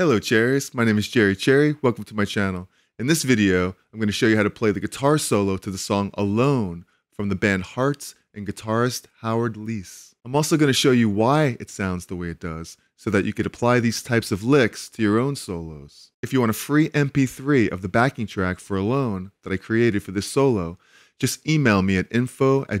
Hello cherries, my name is Jerry Cherry, welcome to my channel. In this video, I'm going to show you how to play the guitar solo to the song Alone from the band Hearts and guitarist Howard Leese. I'm also going to show you why it sounds the way it does, so that you could apply these types of licks to your own solos. If you want a free MP3 of the backing track for Alone that I created for this solo, just email me at info at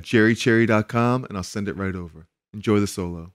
jerrycherry.com and I'll send it right over. Enjoy the solo.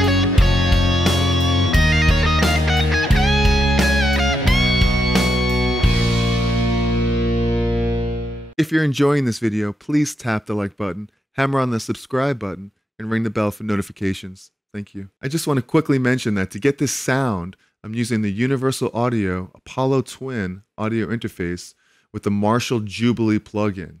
If you're enjoying this video, please tap the like button, hammer on the subscribe button, and ring the bell for notifications. Thank you. I just want to quickly mention that to get this sound, I'm using the Universal Audio Apollo Twin audio interface with the Marshall Jubilee plugin.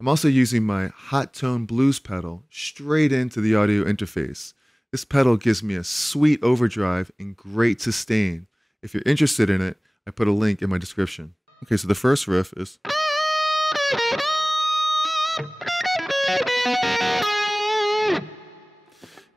I'm also using my Hotone Blues pedal straight into the audio interface. This pedal gives me a sweet overdrive and great sustain. If you're interested in it, I put a link in my description. Okay, so the first riff is.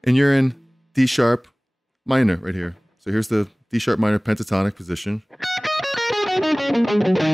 And you're in D sharp minor right here. So here's the D sharp minor pentatonic position.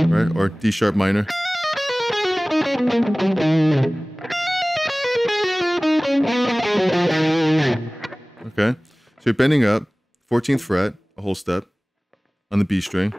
Right? Or D sharp minor. Okay. So you're bending up, 14th fret, a whole step on the B string.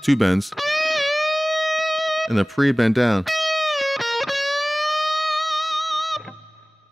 Two bends and the pre bend down.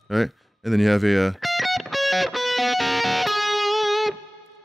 Right? And then you have a, uh,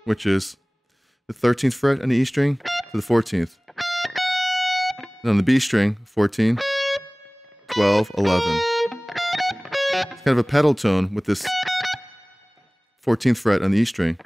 which is the 13th fret on the E string to the 14th. And on the B string, 14, 12, 11. It's kind of a pedal tone with this 14th fret on the E string.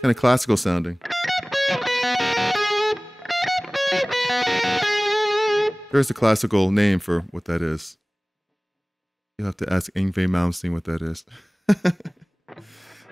Kind of classical sounding. There's a classical name for what that is. You'll have to ask Yngwie Malmsteen what that is.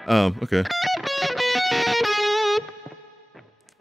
um, okay.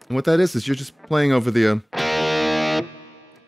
And what that is, is you're just playing over the um,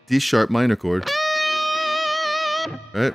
D sharp minor chord. Right?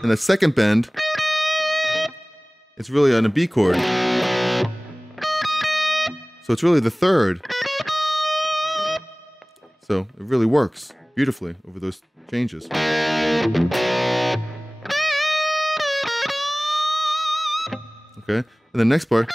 And the second bend, it's really on a B chord. So it's really the third. So it really works beautifully over those changes. Okay, and the next part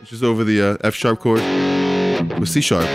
which is over the uh, F sharp chord with C sharp.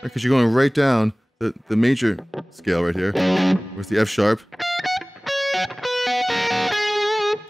Because you're going right down the, the major scale right here, with the F sharp.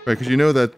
Right, because you know that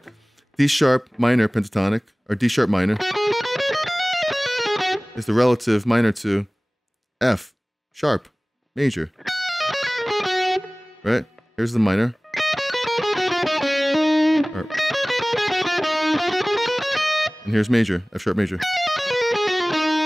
D sharp minor pentatonic, or D sharp minor, is the relative minor to F sharp major. Right? Here's the minor. And here's major, F sharp major.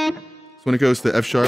So when it goes to F sharp,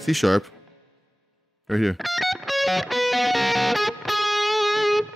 C sharp, right here.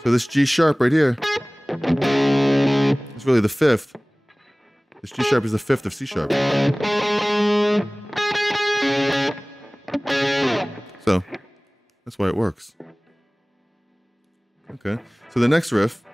So this G sharp right here is really the fifth. This G sharp is the fifth of C sharp. So that's why it works. Okay. So the next riff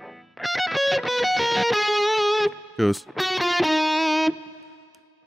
goes.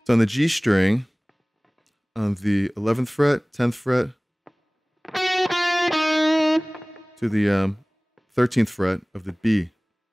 It's on the G string, on the 11th fret, 10th fret, to the um, 13th fret of the B,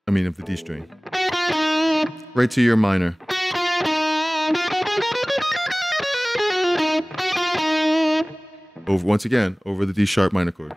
I mean of the D string. Right to your minor. Over once again over the D sharp minor chord.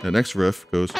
The next riff goes.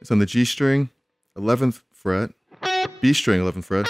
It's on the G string, 11th fret, B string, 11th fret,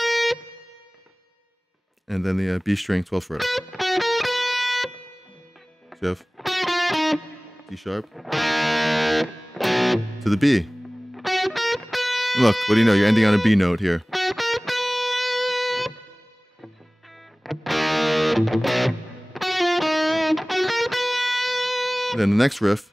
and then the uh, B string, 12th fret. So D sharp to the B. Look, what do you know? You're ending on a B note here. Then the next riff.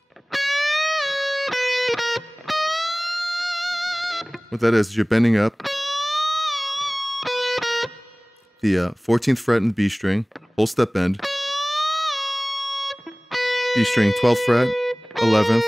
What that is, is you're bending up the uh, 14th fret in the B string, whole step bend, B string 12th fret, 11th,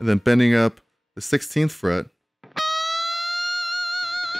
and then bending up the 16th fret,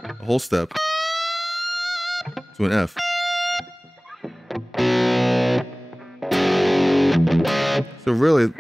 a whole step to an F. So really,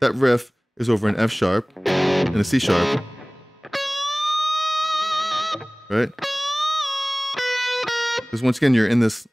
that riff is over an F sharp and a C sharp. Right? Because once again, you're in this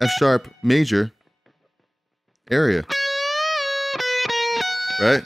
F sharp major area. Right?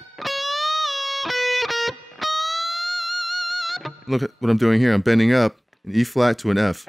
Look at what I'm doing here. I'm bending up an E flat to an F,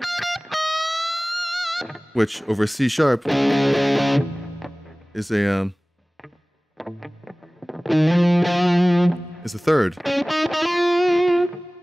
which over C sharp is a um, is a third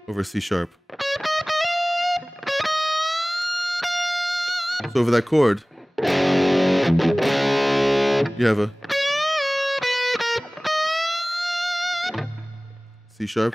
over C sharp. So over that chord, you have a C sharp.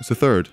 It's a third.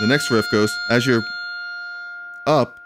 The next riff goes as you're up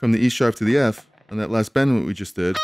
from the E sharp to the F on that last bend we just did.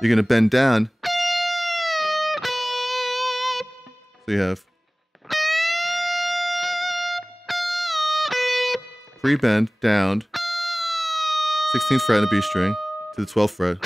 You're going to bend down. So you have pre bend down, 16th fret on the B string to the 12th fret.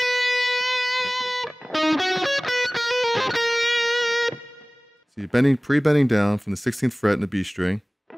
So you're bending, pre-bending down from the 16th fret in the B string to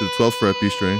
the 12th fret B string.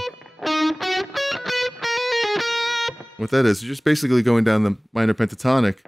What that is, you're just basically going down the minor pentatonic,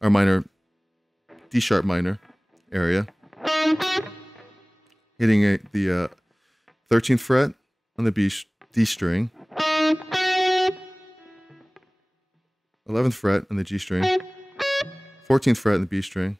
or minor D sharp minor area, hitting a, the uh, 13th fret on the B D string, 11th fret on the G string, 14th fret on the B string,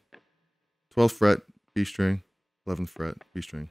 12th fret B string, 11th fret B string.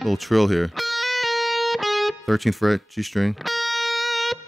Little trill here. 13th fret G string,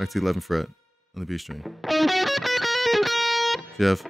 back to the 11th fret on the B string. Jeff.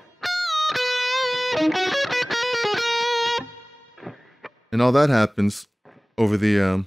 and all that happens over the um,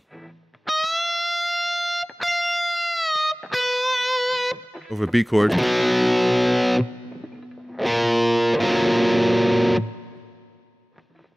over B chord.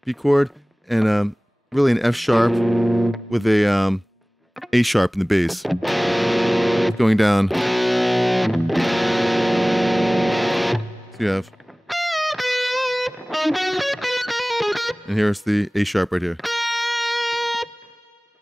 B chord and um, really an F sharp with a um, A sharp in the bass. Going down. So you have. And here's the A sharp right here.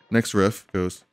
Next riff goes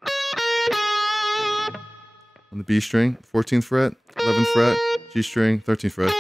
on the B string, 14th fret, 11th fret, G string, 13th fret.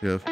So you have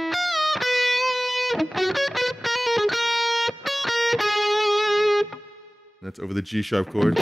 That's over the G sharp chord.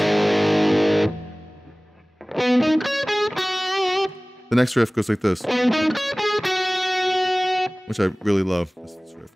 Next riff goes like this, which I really love. This, riff.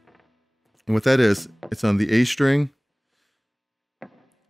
And what that is, it's on the A string,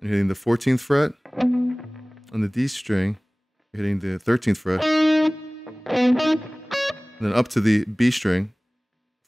you're hitting the 14th fret. On the D string, you're hitting the 13th fret. And then up to the B string,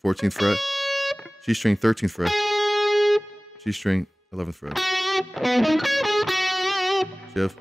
14th fret. G string, 13th fret. G string, 11th fret. Jeff.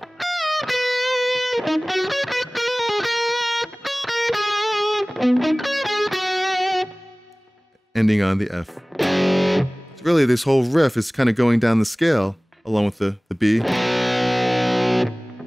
Ending on the F. It's really this whole riff is kind of going down the scale along with the, the B.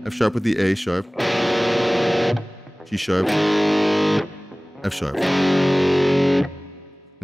F sharp with the A sharp. G sharp. F sharp. And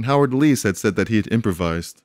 Howard Leese had said that he had improvised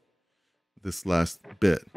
this last bit.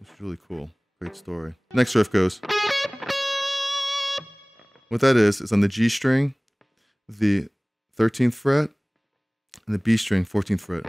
It's really cool. Great story. Next riff goes. What that is, is on the G string, the 13th fret, and the B string, 14th fret.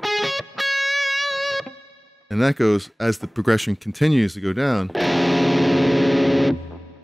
And that goes as the progression continues to go down,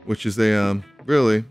which is a, um, really,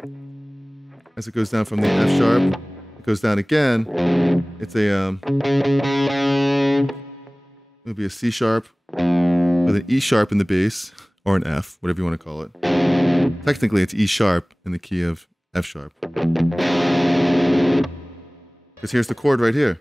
as it goes down from the F sharp, it goes down again. It's a, um, it'll be a C sharp, with an E sharp in the bass, or an F, whatever you want to call it. Technically, it's E sharp in the key of F sharp. Because here's the chord right here.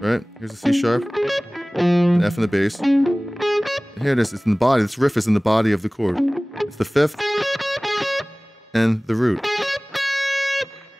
Right? Here's the C sharp, an F in the bass. And here it is, it's in the body. This riff is in the body of the chord. It's the fifth and the root.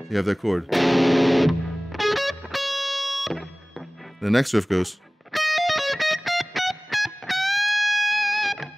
You have that chord. The next riff goes.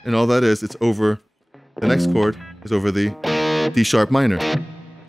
And all that is, it's over, the next chord is over the D sharp minor.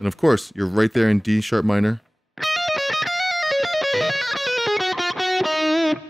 And of course, you're right there in D sharp minor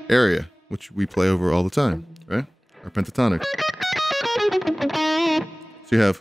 area, which we play over all the time, right? Our pentatonic. So you have.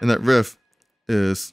And that riff is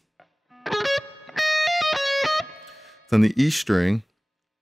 it's on the E string,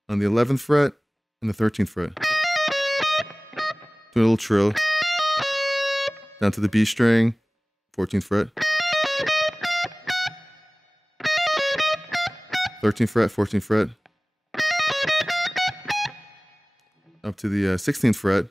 on the 11th fret, and the 13th fret. Do a little trill. Down to the B string, 14th fret. 13th fret, 14th fret. Up to the uh, 16th fret.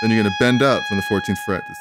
Then you're to bend up from the 14th fret. It's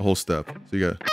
a whole step. So you got.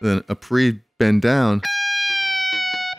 then a pre bend down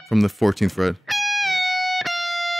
from the 14th fret,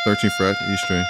13th fret, E string.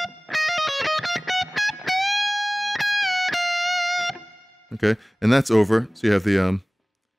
Okay, and that's over. So you have the um,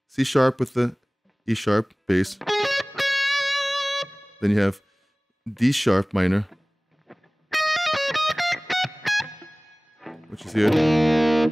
C sharp with the E sharp bass. Then you have D sharp minor, which is here. Then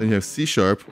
you have C sharp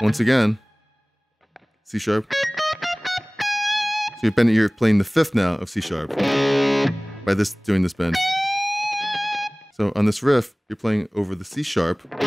Once again, C sharp. So you're, you're playing the fifth now of C sharp by this doing this bend. So on this riff, you're playing over the C sharp. So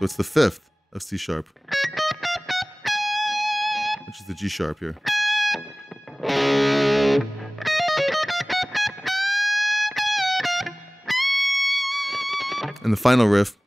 it's the fifth of C sharp, which is the G sharp here. And the final riff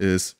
is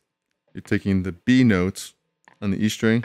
you're taking the B notes on the E string,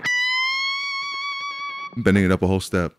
bending it up a whole step,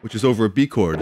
which is over a B chord.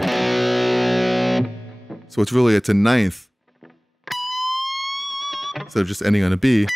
So it's really, it's a ninth. Instead of just ending on a B.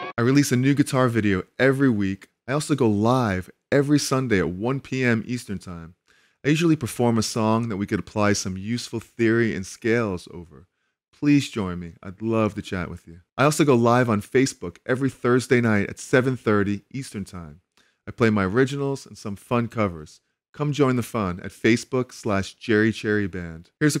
I release a new guitar video every week. I also go live every Sunday at 1 p.m. Eastern Time. I usually perform a song that we could apply some useful theory and scales over please join me. I'd love to chat with you. I also go live on Facebook every Thursday night at 7:30 Eastern Time. I play my originals and some fun covers. Come join the fun at Facebook slash Jerry Cherry Band. Here's a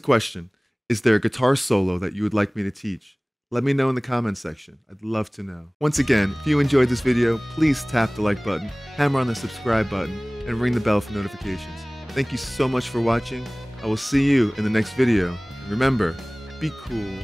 question. Is there a guitar solo that you would like me to teach? Let me know in the comments section. I'd love to know. Once again, if you enjoyed this video, please tap the like button, hammer on the subscribe button, and ring the bell for notifications. Thank you so much for watching. I will see you in the next video. And remember, be cool,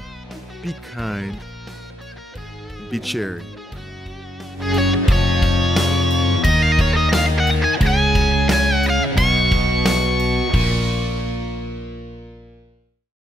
be kind, be cherry.